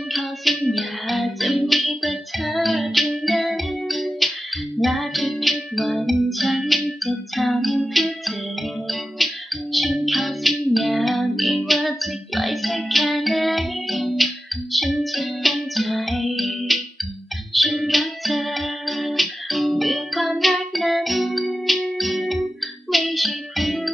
นเขาสัญญาจะมีแต่เธอตรง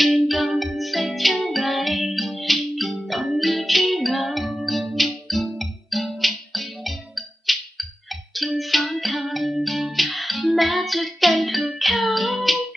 ยืนตรงสักเท่าไรต้องอยู่ที่เราทั้งสองคนแม้จะเป็นภูเขา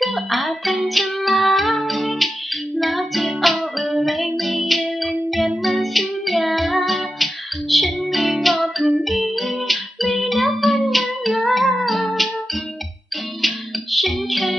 ก็อาจเป็นทะเลแล้วะเอาอะไรไม่ยืนยันมัสัญญาฉันไม่รอพรุ่งนี้ไม่นับเป็นเวลาฉันแค่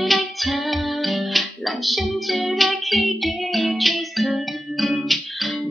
และฉันจะรักให้ดีที่สุด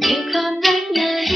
มีควรักนั้น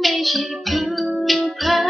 ไม่ใช่ผู้พา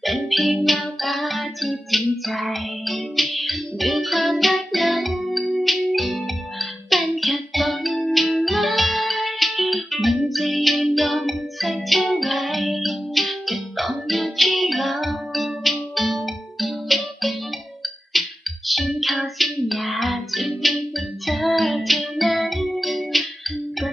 เป็นเพียงแววตาที่จริงใจ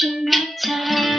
so my time.